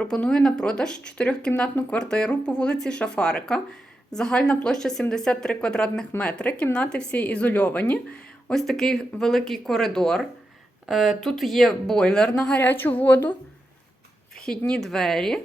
пропонує на продаж чотирьохкімнатну квартиру по вулиці Шафарика. Загальна площа 73 квадратних метри. Кімнати всі ізольовані. Ось такий великий коридор. Е, Тут є бойлер на гарячу воду, вхідні двері.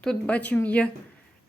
Тут бачимо, є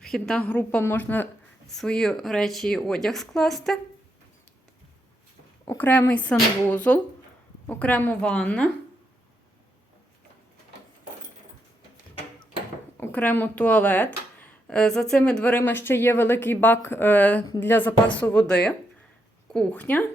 вхідна група, можна свої речі і одяг скласти. Окремий санвузол, окремо ванна. Окремо туалет. Е, За цими дверима ще є великий бак е, для запасу води, кухня.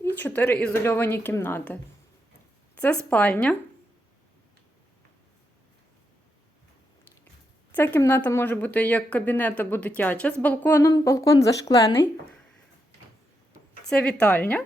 І чотири ізольовані кімнати. Це спальня. Ця кімната може бути як кабінет або дитяча з балконом. Балкон зашклений. Це вітальня.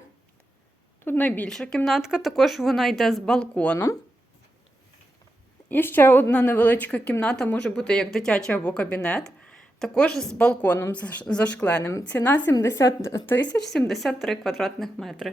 Тут найбільша кімнатка, також вона йде з балконом. І ще одна невеличка кімната може бути як дитяча або кабінет. Також з балконом зашкленим. Ціна 70 тисяч 73 квадратних метри.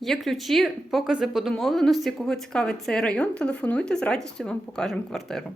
Є ключі, покази по домовленості. Кого цікавить цей район, телефонуйте з радістю вам покажемо квартиру.